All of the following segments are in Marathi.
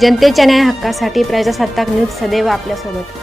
जनतेच्या न्याय हक्कासाठी प्रजासत्ताक न्यूज सदैव आपल्यासोबत.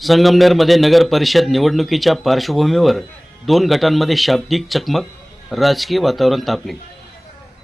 संगमनेरमध्ये नगर परिषद निवडणुकीच्या पार्श्वभूमीवर दोन गटांमध्ये शाब्दिक चकमक राजकीय वातावरण तापले.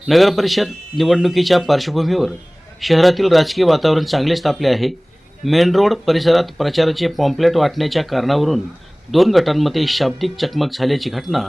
नगर परिषद निवडणुकीच्या पार्श्वभूमीवर शहरातील राजकीय वातावरण चांगलेच तापले आहे. मेन रोड परिसरात प्रचाराचे पॉम्पलेट वाटण्याच्या कारणावरून दोन गटांमध्ये शाब्दिक चकमक झाल्याची घटना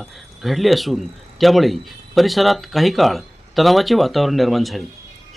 घडली असून त्यामुळे परिसरात काही काळ तणावाचे वातावरण निर्माण झाले.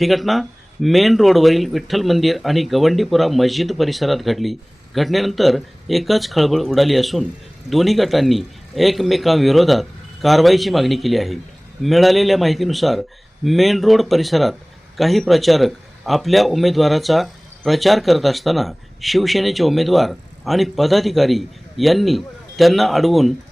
ही घटना मेन रोडवरील विठ्ठल मंदिर आणि गवंडीपुरा मस्जिद परिसरात घडली. घटनेनंतर एकच खळबळ उडाली असून दोन्ही गटांनी एकमेकांविरोधात कारवाईची मागणी केली आहे. मिळालेल्या माहितीनुसार मेन रोड परिसरात काही प्रचारक आपल्या उमेदवाराचा प्रचार करत असताना शिवसेनेचे उमेदवार आणि पदाधिकारी यांनी त्यांना अडवून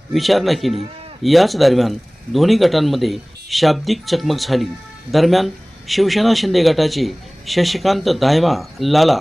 विचारणा केली. याच दरम्यान दोन्ही गटांमध्ये शाब्दिक चकमक झाली. दरम्यान शिवसेना शिंदे गटाचे शशिकांत दायमा लाला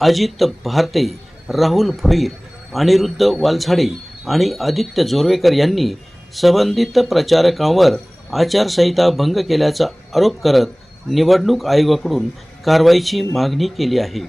अजित भारते राहुल भोईर अनिरुद्ध वालझाडे आणि आदित्य जोरवेकर यांनी संबंधित प्रचारकांवर आचारसंहिता भंग केल्याचा आरोप करत निवडणूक आयोगाकडून कारवाईची मागणी केली आहे.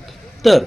तर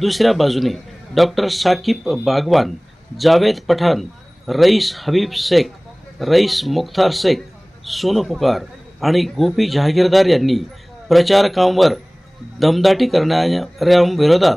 दुसऱ्या बाजूने डॉक्टर साकिब बागवान जावेद पठाण रईस हबीब शेख रईस मुख्तार शेख सोनू पुकार आणि गोपी जहागीरदार यांनी प्रचारकांवर दमदाटी करणाऱ्यांविरोधात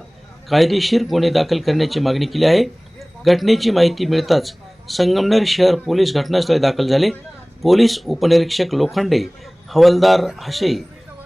कायदेशीर गुन्हे दाखल करण्याची मागणी केली आहे. घटनेची माहिती मिळताच संगमनेर शहर पोलीस घटनास्थळी दाखल झाले. पोलीस उपनिरीक्षक लोखंडे हवालदार हसे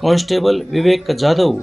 कॉन्स्टेबल विवेक जाधव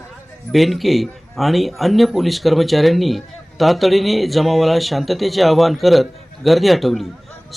बेनके आणि अन्य पोलीस कर्मचाऱ्यांनी तातडीने जमावाला शांततेचे आवाहन करत गर्दी हटवली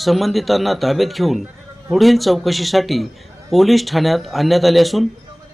संबंधितांना ताब्यात घेऊन पुढील चौकशीसाठी पोलीस ठाण्यात आणण्यात आले असून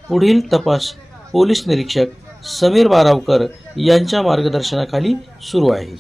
पुढील तपास पोलीस निरीक्षक समीर बारावकर यांच्या मार्गदर्शनाखाली सुरू आहे.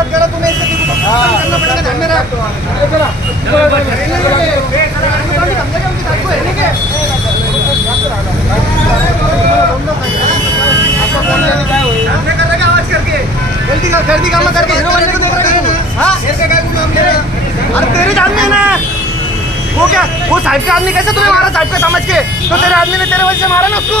वो साइड का आदमी कैसे तुम्हें मारा साइड पे समझ के? तो तेरे आदमी ने तेरे वजह से मारा ना उसको?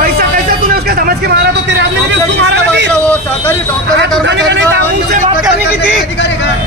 वैसा कैसे तूने उसके समझ के मारा? तो तेरे आदमी ने उसको मारा हाँ,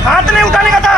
हाथ नहीं उठाने का था।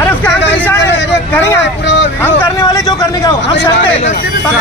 अरे उसके हाथ करेंगे हम करने वाले जो करने का हम सरकार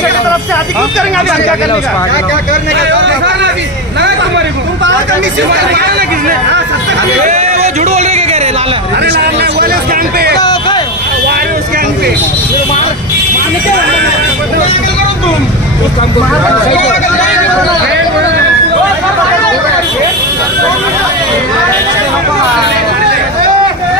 की तरफ़ से आदि क्या करने का? क्या करने का? तुम्हारी तुम पावर करनी सिर्फ़ मारा किसने? हाँ, वो झूठ बोल अरे लाल लाल वाले उस कैंप पे वाले उस कैंप पे मार मारने क्या कायदेशीर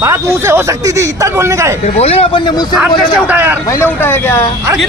बात मुँह से हो सकती थी इतना बोलने का है? बोले अपन ने मुँह से उठाया? मैंने उठाया क्या? अरे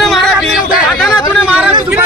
मारा तूने